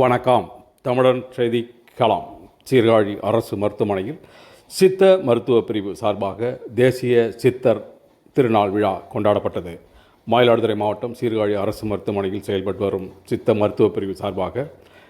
வணக்கம். தமிழன் செய்தி களம். சீர்காழி அரசு மருத்துவமனையில் சித்த மருத்துவ பிரிவு சார்பாக தேசிய சித்தர் திருநாள் விழா கொண்டாடப்பட்டது. மயிலாடுதுறை மாவட்டம் சீர்காழி அரசு மருத்துவமனையில் செயல்பட்டு வரும் சித்த மருத்துவ பிரிவு சார்பாக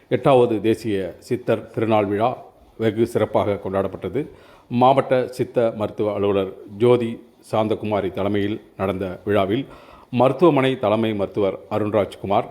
எட்டாவது தேசிய சித்தர் திருநாள் விழா வெகு சிறப்பாக கொண்டாடப்பட்டது. மாவட்ட சித்த மருத்துவ அலுவலர் ஜோதி சாந்தகுமாரி தலைமையில் நடந்த விழாவில் மருத்துவமனை தலைமை மருத்துவர் அருண்ராஜ்குமார்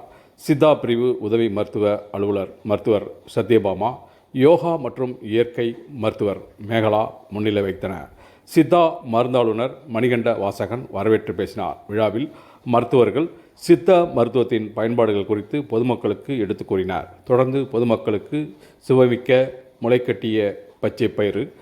சித்தா பிரிவு உதவி மருத்துவ அலுவலர் மருத்துவர் சத்யபாமா யோகா மற்றும் இயற்கை மருத்துவர் மேகலா முன்னிலை வைத்தனர். சித்தா மருந்தாளுநர் மணிகண்ட வாசகன் வரவேற்று பேசினார். விழாவில் மருத்துவர்கள் சித்த மருத்துவத்தின் பயன்பாடுகள் குறித்து பொதுமக்களுக்கு எடுத்துக் கூறினார். தொடர்ந்து பொதுமக்களுக்கு சுவைமிக்க முளைக்கட்டிய பச்சை பயிறு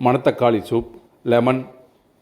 மணத்தக்காளி சூப் லெமன்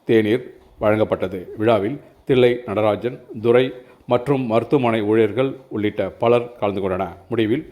தேநீர் வழங்கப்பட்டது. விழாவில் தில்லை நடராஜன் துரை மற்றும் மருத்துவமனை ஊழியர்கள் உள்ளிட்ட பலர் கலந்து கொண்டனர். முடிவில்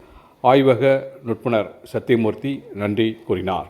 ஆய்வக நுட்புணர் சத்தியமூர்த்தி நன்றி கூறினார்.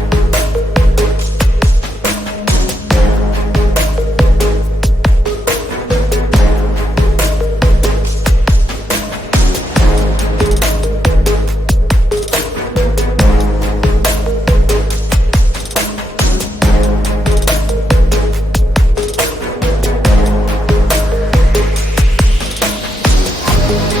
இதில்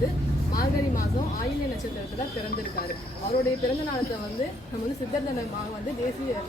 வந்து மார்கழி மாதம் ஆயில்ய நட்சத்திரத்தில் பிறந்திருக்காரு. அவருடைய பிறந்த நாளத்தை வந்து நம்ம வந்து சித்தர் வந்து தேசிய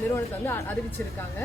நிறுவனத்தை வந்து அ- அறிவிச்சிருக்காங்க.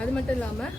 அது மட்டும் இல்லாமல்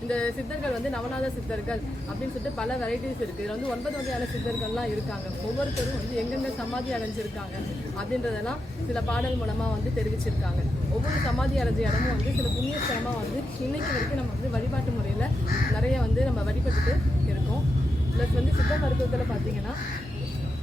இந்த சித்தர்கள் வந்து நவநாத சித்தர்கள் அப்படின்னு சொல்லிட்டு பல வெரைட்டிஸ் இருக்குது இதில் வந்து ஒன்பது வகையான சித்தர்கள்லாம் இருக்காங்க. ஒவ்வொருத்தரும் வந்து எங்கெங்க சமாதி அடைஞ்சிருக்காங்க அப்படின்றதெல்லாம் சில பாடல் மூலமாக வந்து தெரிவிச்சிருக்காங்க. ஒவ்வொரு சமாதி அடைஞ்ச இடமும் வந்து சில புண்ணியஸ்தலமாக வந்து இன்னைக்கு வரைக்கும் நம்ம வந்து வழிபாட்டு முறையில் நிறைய வந்து நம்ம வழிபட்டுட்டு இருக்கோம். ப்ளஸ் வந்து சித்த மருத்துவத்தில் பார்த்தீங்கன்னா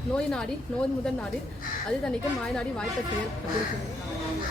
நோய் நாடி நோய் முதல் நாடி அது தன்னைக்கு மாய் நாடி வாய்ப்பை செயல் அப்படின்னு சொல்லி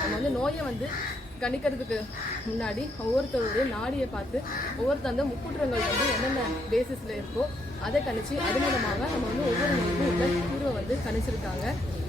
நம்ம வந்து நோயை வந்து கணிக்கிறதுக்கு முன்னாடி ஒவ்வொருத்தருடைய நாடியை பார்த்து ஒவ்வொருத்தர் அந்த முக்குற்றங்கள் வந்து என்னென்ன பேசிஸில் இருக்கோ அதை கணிச்சு அது மூலமாக நம்ம வந்து ஒவ்வொரு நோய்க்கும் உள்ள தீர்வை வந்து கணிச்சிருக்காங்க.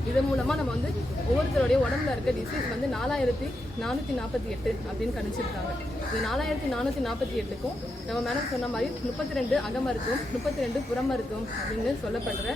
இது மூலமாக நம்ம வந்து ஒவ்வொருத்தருடைய உடம்புல இருக்க டிசீஸ் வந்து நாலாயிரத்தி நானூற்றி நாற்பத்தி எட்டு அப்படின்னு கணிச்சிருக்காங்க. இந்த நாலாயிரத்தி நானூற்றி நாற்பத்தி எட்டுக்கும் நம்ம மேடம் சொன்ன மாதிரி முப்பத்தி ரெண்டு அகமருத்துவம் முப்பத்தி ரெண்டு புறமருத்துவம் அப்படின்னு சொல்லப்படுற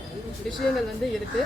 விஷயங்கள் வந்து இருக்குது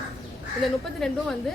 இந்த முப்பத்தி ரெண்டும் வந்து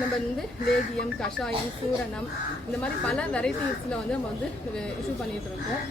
நம்ம வந்து லேகியம் கஷாயம் சூரணம் இந்த மாதிரி பல வெரைட்டிஸில் வந்து நம்ம வந்து இஷ்யூ பண்ணிகிட்டு இருக்கோம்.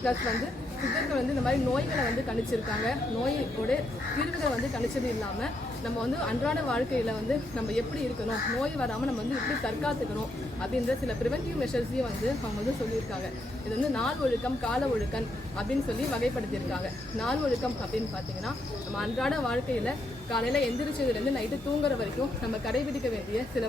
ப்ளஸ் வந்து சித்தர்கள் வந்து இந்த மாதிரி நோய்களை வந்து கணிச்சிருக்காங்க. நோயோட தீர்வுகளை வந்து கணிச்சது இல்லாமல் நம்ம வந்து அன்றாட வாழ்க்கையில் வந்து நம்ம எப்படி இருக்கணும் நோய் வராமல் நம்ம வந்து எப்படி தற்காத்துக்கணும் அப்படின்ற சில ப்ரிவென்டிவ் மெஷர்ஸையும் வந்து அவங்க வந்து சொல்லியிருக்காங்க. இது வந்து நாள் ஒழுக்கம் கால ஒழுக்கம் அப்படின்னு சொல்லி வகைப்படுத்தியிருக்காங்க. நாள் ஒழுக்கம் அப்படின்னு பார்த்தீங்கன்னா நம்ம அன்றாட வாழ்க்கையில் காலையில் எந்திரிச்சதுலேருந்து நைட்டு தூங்குற வரைக்கும் நம்ம கடைபிடிக்க வேண்டிய சில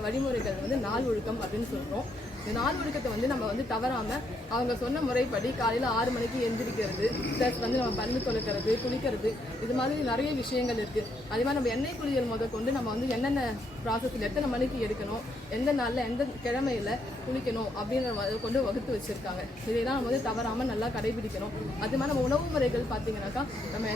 வழிமுறைகள் வந்து நாள் ஒழுக்கம் அப்படின்னு சொல்கிறோம் இந்த நாள் ஒழுக்கத்தை வந்து நம்ம வந்து தவறாமல் அவங்க சொன்ன முறைப்படி காலையில் ஆறு மணிக்கு எந்திரிக்கிறது ப்ளஸ் வந்து நம்ம பல்லு தொலைக்கிறது குளிக்கிறது இது மாதிரி நிறைய விஷயங்கள் இருக்குது அதே மாதிரி நம்ம எண்ணெய் குளியல் முத கொண்டு நம்ம வந்து என்னென்ன ப்ராசஸில் எத்தனை மணிக்கு எடுக்கணும் எந்த நாளில் எந்த கிழமையில் குளிக்கணும் அப்படின்ற மாதிரி கொண்டு வகுத்து வச்சுருக்காங்க. இதையெல்லாம் நம்ம வந்து தவறாமல் நல்லா கடைபிடிக்கணும். அது மாதிரி நம்ம உணவு முறைகள் பார்த்தீங்கன்னாக்கா நம்ம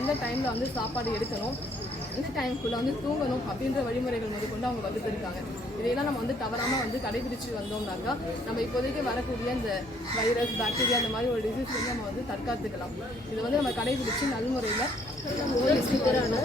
எந்த டைமில் வந்து சாப்பாடு எடுக்கணும் இந்த டைம்குள்ளே வந்து தூங்கணும் அப்படின்ற வழிமுறைகள் முதல் கொண்டு அவங்க வகுத்திருக்காங்க. இதையெல்லாம் நம்ம வந்து தவறாமல் வந்து கடைபிடிச்சு வந்தோம்னாக்கா நம்ம இப்போதைக்கு வரக்கூடிய இந்த வைரஸ் பாக்டீரியா அந்த மாதிரி ஒரு டிசீஸ் வந்து நம்ம வந்து தற்காத்துக்கலாம். இது வந்து நம்ம கடைபிடிச்சு நல்முறையில் சித்தரான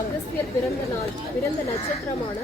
அகஸ்தியர் பிறந்த நாள் பிறந்த நட்சத்திரமான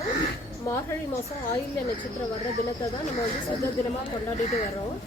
மார்கழி மாதம் ஆயில்ய நட்சத்திரம் வர்ற தினத்தை தான் நம்ம வந்து சித்த தினமாக கொண்டாடிட்டு வரோம்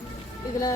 இதில்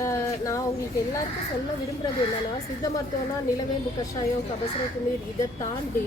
நான் உங்களுக்கு எல்லாருக்கும் சொல்ல விரும்புகிறது என்னென்னா சித்த மருத்துவம்னா நிலவே புக்கஷாயம் கபசுர குளிர் இதை தாண்டி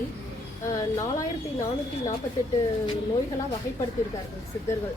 நாலாயிரத்தி நானூற்றி நாற்பத்தெட்டு நோய்களாக வகைப்படுத்தியிருக்கார்கள் சித்தர்கள்.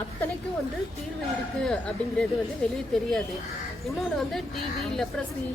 அத்தனைக்கும் வந்து தீர்வு இருக்கு அப்படிங்கிறது வந்து வெளியே தெரியாது. இன்னொன்று வந்து டிவி லெப்ரசி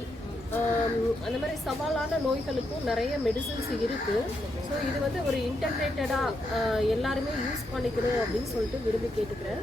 அந்த மாதிரி சவாலான நோய்களுக்கும் நிறைய மெடிசின்ஸ் இருக்குது ஸோ இது வந்து ஒரு இன்டகிரேட்டடாக எல்லாருமே யூஸ் பண்ணிக்கணும் அப்படின்னு சொல்லிட்டு விரும்பி கேட்டுக்கிறேன்.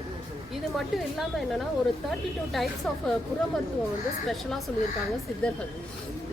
இது மட்டும் இல்லாமல் என்னென்னா ஒரு தேர்ட்டி டூ டைப்ஸ் ஆஃப் புற மருத்துவம் வந்து ஸ்பெஷலாக சொல்லியிருக்காங்க சித்தர்கள்.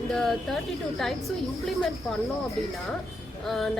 இந்த தேர்ட்டி டூ டைப்ஸும் இம்ப்ளிமெண்ட் பண்ணோம் அப்படின்னா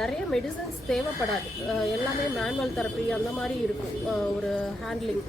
நிறைய மெடிசன்ஸ் தேவைப்படாது. எல்லாமே மேனுவல் தெரப்பி அந்த மாதிரி இருக்கும். ஒரு ஹேண்ட்லிங்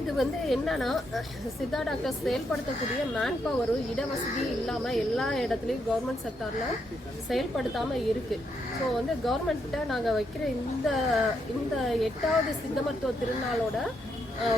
இது வந்து என்னன்னா சித்தா டாக்டர் செயல்படுத்தக்கூடிய மேன் பவரும் இடவசதி இல்லாமல் எல்லா இடத்துலையும் கவர்மெண்ட் செக்டாரில் செயல்படுத்தாமல் இருக்குது ஸோ வந்து கவர்மெண்ட்டை நாங்கள் வைக்கிற இந்த இந்த எட்டாவது சித்த மருத்துவ திருநாளோட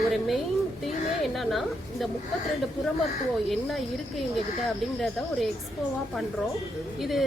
ஒரு மெயின் தீமே என்னன்னா இந்த முப்பத்தி ரெண்டு புற மருத்துவம் என்ன இருக்குது எங்ககிட்ட அப்படிங்கிறத ஒரு எக்ஸ்போவாக பண்ணுறோம் இது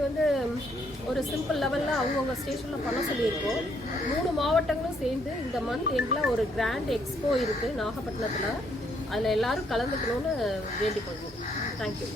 இன்றைக்கி வந்து ஒரு சிம்பிள் லெவலில் அவங்கவுங்க ஸ்டேஷனில் பண்ண சொல்லியிருக்கோம். மூணு மாவட்டங்களும் சேர்ந்து இந்த மந்த் எண்டில் ஒரு கிராண்ட் எக்ஸ்போ இருக்குது நாகப்பட்டினத்தில். அதில் எல்லாரும் கலந்துக்கணும்னு வேண்டிக் கொள்வோம் தேங்க்யூ